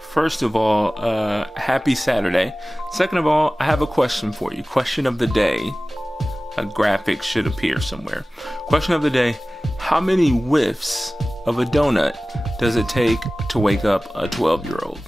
First of all, uh, happy Saturday. Second of all, I have a question for you. Question of the day. A graphic should appear somewhere. Question of the day How many whiffs of a donut does it take to wake up a 12 year old?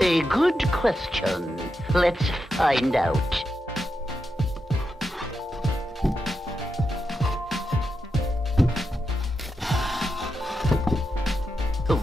A good question. Let's find out.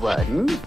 One,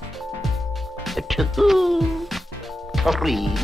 two, three,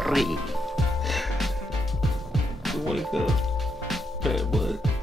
three. Wake up, bad boy.